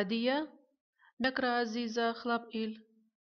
هدية نكرة عزيزة خلاب إيل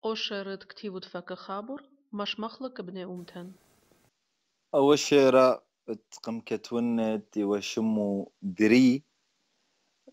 أوشرت كتيبو تفك خابر مش مخلق ابن أمتن أول شيرا تقم كتونت وشمو دري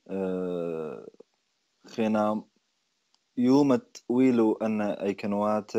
أه خينا يوم ويلو أن أيكنوات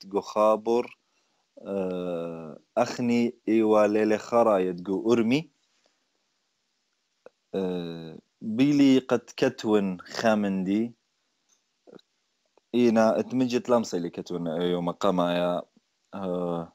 تقو خابر أخني إيوا ليلة خرا يتقو أرمي أه بيلي قد كتون خامندي. إينا اتمجت لمسي اللي كتون يوم قمايا أه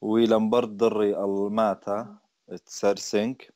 ويلم برضري الماتا تسرسنك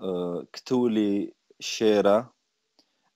أه كتولي شيرا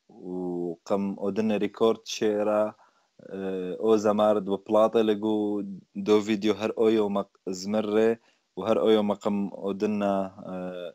وقم أودن ريكورد شيرا أه أو زمارد ببلاطة لقو دو فيديو هر اويو مق زمرة وهر اويو مقم اودنا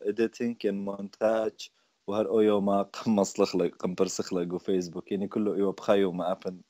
اديتنج كان مونتاج وهر أويو ما قم مصلخ لك قم برسخ لك فيسبوك يعني كله ايو بخايو ما افنت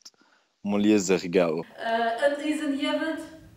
مليزخ قاو En إذن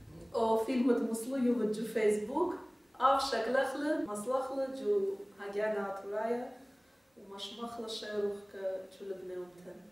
يبد أو فيلم مصلو يبد جو فيسبوك أف شكل أخلة مصلخلة جو هجانا عطرايا ومش مخلة شيروخ كجو لبناومتن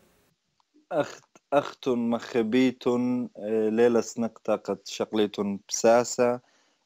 أخت أخت مخبيت آه، ليلة سنقطة قد شقليت بساسة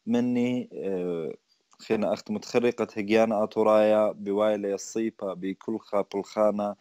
مني آه، خينا أخت متخرقة هجيانا أطرايا بوايلة الصيبة بكل بالخانة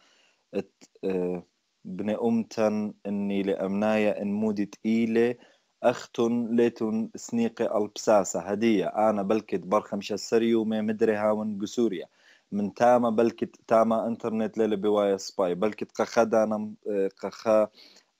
ات آه، بن أمتن إني لأمنايا إن مودي تقيلة. أخت ليتن سنيقة ألبساسة هدية. أنا بلكت برخمشة سريو ما مدري هاون قسوريا. من تاما بلكت تاما إنترنت ليلة بوايا سباي. بلكت قخا دانم آه، قخا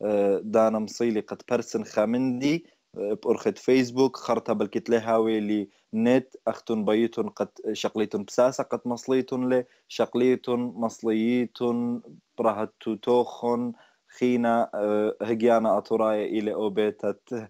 آه، دانم صيلي قد برسن خامندي. بأرخة فيسبوك خرطة بلكت لهاوي لي نت أختن بيتن قد شقليتن بساسة قد مصليتن لي شقليتن مصليتن برهتو توخن خينا آه، هجيانا أطرايا إلى أوبيتت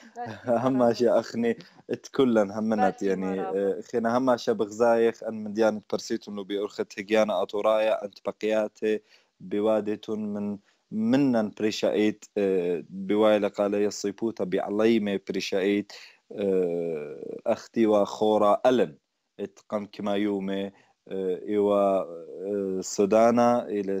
هماش يا أخني تكلن همنت يعني. آه، خينا هماش بغزايخ أن من ديانة برسيتن لو بأرخة هجيانا أطرايا أنت بقياتي بوادة من منن بريشايت آه، بوايلة قال يصيبوتا بعليمة بريشايت آه، أختي وخورا ألن. اتقم كما يومي آه، إيوا سودانا إلى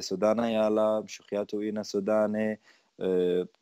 سودانا يالا بشخياتو إينا سوداني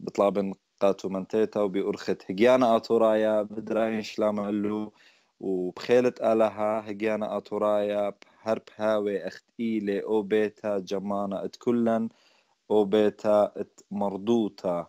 بطلابن قاتو منتيتا وبأرخة هجيانا أطورايا بدراين شلام علو وبخيلة آلها هجيانا أطورايا بحرب هاوي أخت إيلي أو بيتا جمانا أتكلن. أو بيتا ات مردوتا.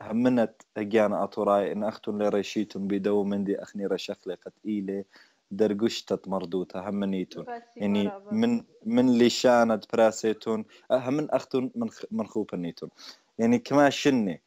همنت هجيانا أطورايا إن أختن لرشيتن بدو مندي أخني رشخلي قد إيلي درقشتت مردوتا. همنيتون يعني من من لشانت براسيتون أه من أختن من من خوبنيتون يعني كما شني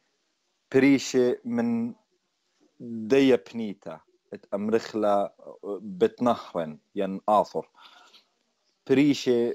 بريشة من ديا بنيتا ات أمرخلا بتنهرن. ين آثر بريشة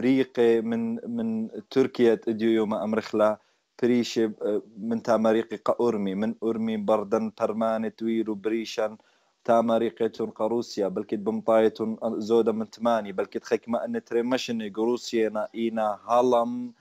ريقة من من تركيا اديو يوم أمرخلا بريشة آه، من تامريقي قأرمي من أرمي بردن برمان تويرو بريشن تامريقة قروسيا بلكت بمطاية زودة من تماني بلكت خيك ما أن ترمشني قروسيا إينا هلم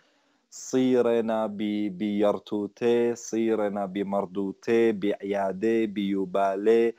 صيرنا بي بيرتوتي صيرنا بمردوتي بعيادي بيوبالي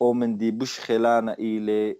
ومن دي بش خلانا إلي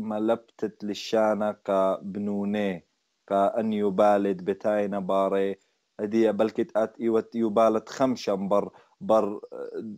ملبتت للشانة كبنوني كأن يبالد بتاينا باري هدية بلكت أت إيوت يبالت خمشة بر بر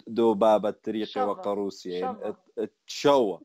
دو بابا تريقي. ات- ات-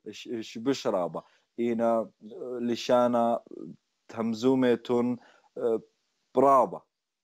إش إش بشرابة. إينا لشانة تهمزومة برابة.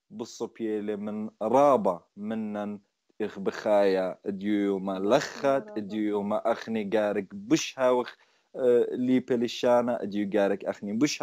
بالصبيلة من رابة منن إخ بخايا ديو ما لخت ديو ما أخني قارك بش بلشانا ديو قارك أخني بش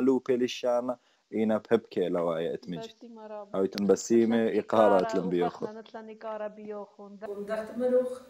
لو بلشانا إينا بهبكي لوايا اتمجد أو تنبسيمة إقارات لم بيوخو نتلاني بيوخون ومدخت مروخ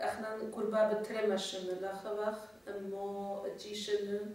إحنا قربا بترمشن لخوخ امو تيشن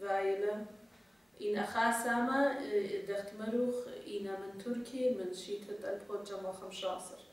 فايلة إن أخاسامة دخت مروخ إنا من تركي من شيتة البوت جمع خمشاصر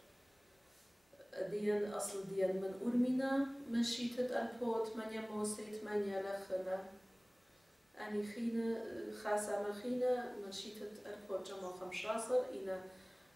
ديان أصل ديان من أرمينا من شيتة البوت من يموسيت من يلخنا أني خينا خاسامة خينا من شيتة البوت جمع خمشاصر إنا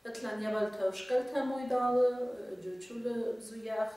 اتلان يبل توشكلتا مويدال جوچول زوياخ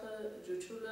جوچول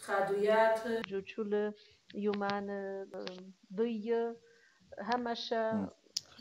خادويات جوچول يومان ضي همشة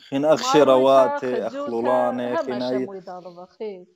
خين اخشي رواتي اخلولاني خيناي خيناي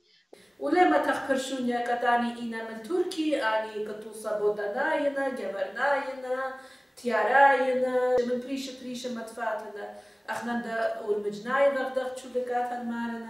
ولما تخبرشونيا كتاني إنا من تركي أني كتوصا بوداناينا جبرناينا تياراينا من بريشة بريشة متفاتنا أخنا دا والمجناي دغدغ شو دكات المارنا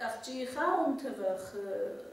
أخجي خاوم تبخ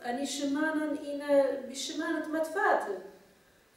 أني شمانا إنا بشمانة متفات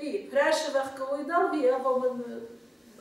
هي براشة بخ كويدال هي أبو من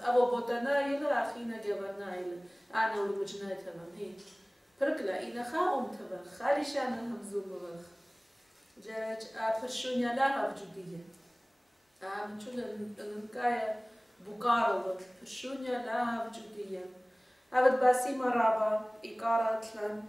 أبو بودانايلا أخينا جبرنايلا أنا والمجناي تمام هي بركلا إذا خاهم تبخ خالي شان همزوم بخ جاج أبرشونيا لها بجدية أم تقول النكاية بقارة برشونيا لها بجدية أبد باسي مرابا إقارة لن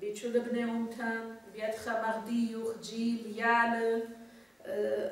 بيتشول بنيهم تان بيدخل مغدي وخجيل يال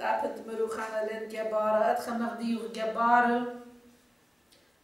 أبد مروخانا لن جبارة أدخل مغدي وجبارة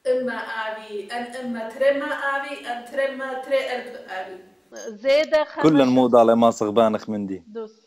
إما آبي أن إما ترما آبي أن ترما تري ألب آبي زيادة خمس كل نموض على ما صغبانخ من دي. دوس.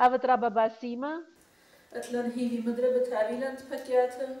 هابت رابا باسيمة أتلان هيبي مدرة بتابيلا تبكياتا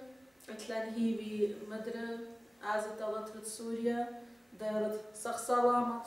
أتلان هيبي مدرة عازت دولة سوريا. دارت سخ سلامت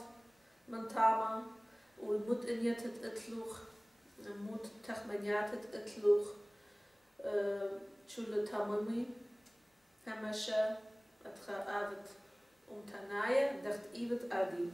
من تاما. والموت إنيا تتأتلوخ موت تخمنيات تتأتلوخ شو تاممي همشا أتخا آدت أمتنايا دخت إيبت آدي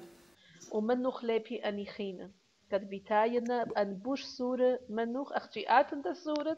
ومنو خلابي أني خينا قد بيتاينا أن بوش سورة منوخ أختي آتن دا سورة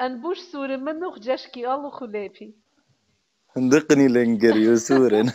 أن بوش سورة منوخ جاشكي الله خلابي هندقني لنقري وسورن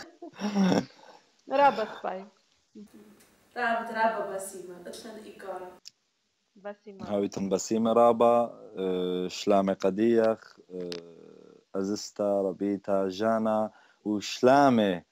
رابا سباي رابط رابا بسيمة أتلان إيكارا باسيمة هاويتن بسيمة رابا شلامي قديخ أزستا ربيتا جانا وشلامي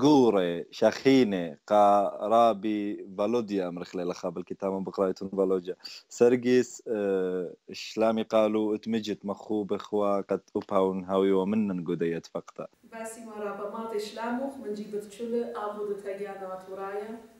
قوري شاخيني قا رابي فالوديا مرخلي لخا بالكتاب بقرايتون فالوديا سرقيس آه، شلامي قالوا اتمجت مخو بخوا قد أبهون هاوي ومنن قديت فقطة بسيمة رابا ماطي شلاموخ من جيبت شلة أبو دتاجانا وطورايا قد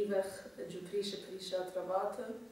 إيبخ جو بريشة بريشة رباطة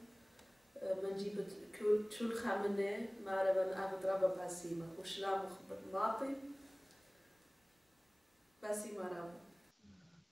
من جيبت كل خامنة ماربن أخذ رابا بسيمة وشلاموخ ماطي بسيمة رابا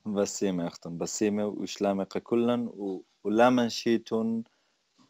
بسيمة أختم. بسيمة وشلامي كلن و- ولا منشيتون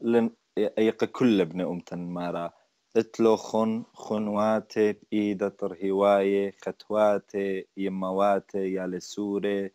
لن يق كل ابن أمتن مارا. اتلو خن خنواتي بإيدة هواية ختواتي يمواتي يالي سوري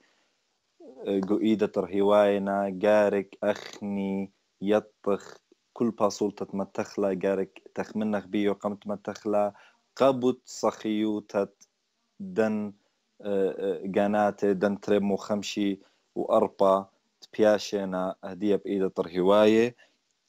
قو إيدة هواينا جارك أخني يطخ كل باسولتة متخلا جارك تخمنخ بيو قمت متخلا قبط صخيوتة دن قناتي دن ترمو خمشي وأربا تبياشينا هدية بإيدة هواية.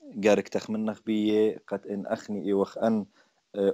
جارك تخمنخ بيه قد إن أخني إيوخ أن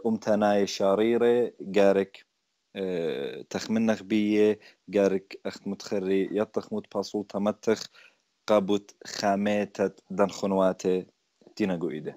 أمتناي شاريرة. جارك تخمنخ بيه جارك أخت متخري يطخ موت باسول تمتخ. قابوت خاميتة دن خنواتي tinagoide.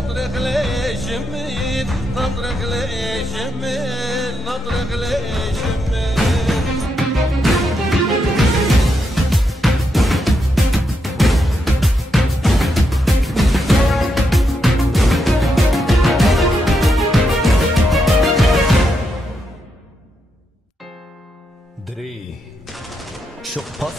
نطرق ليش من نطرق ليش من نطرق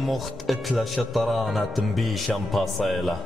يمخت اتلا شطرانة تنبيشا باصيلة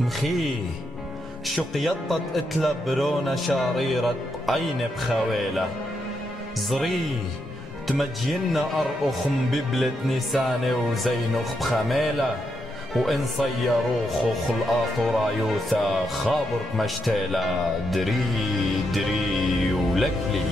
مخي شو قيطت اتلا برونة شاريرة عين بخويلة زري تمجينا أرقخ ببلة نيسانة وزينخ بخميلة وإن صيروخ خلقاط رايوثا خابرك مشتيلة دري دري ولكلي.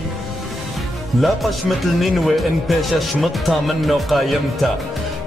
لا قش مثل نينوي إن بيش شمطة منه قايمتا.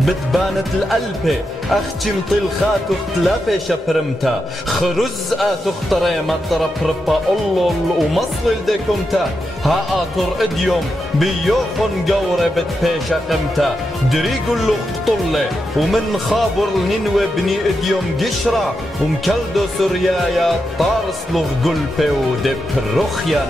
بتبانت القلبة أختي مطلخات اختلافة شبرمتا. خرز آتختري مطرب ربا أولول ومصل الدكمتا ها آتر إديوم بيوخن قورة بتبيشا قمتا دريقو اللغ قطلة ومن خابر ننوي بني إديوم قشرة ومكلدو سريايا طارس لغ قلبة ودب رخيا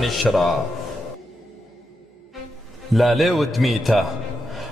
نشرة. لا ليه وتميته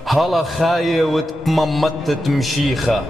هلا خاية وتممتت مشيخة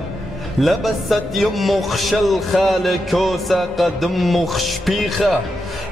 لبست يمخ شل خالة كوسة قدمخ شبيخة.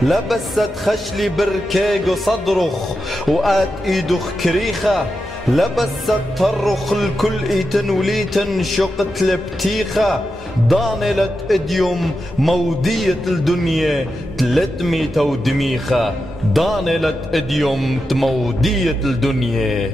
لبست خشلي بركيق وصدرخ وقات إيدخ كريخة. لبست طرخ الكل إيتن وليتن شقت لبتيخة. ضانلت إديوم مودية الدنيا تلتمي تودميخة ضانلت إديوم تمودية الدنيا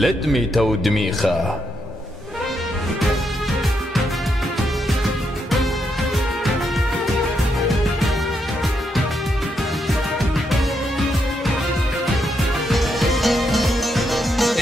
لتمي تودميخة.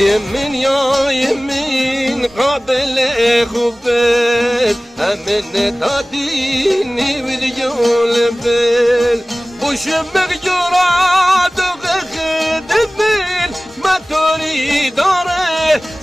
يمين يا يمين قابل خبل أمن تاتيني وديول بل وشمك جراد خدمين ما تريد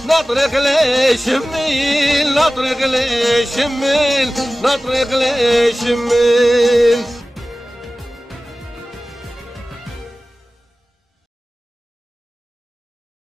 نطرق ليش ميل نطرق ليش ميل نطرق ليش ميل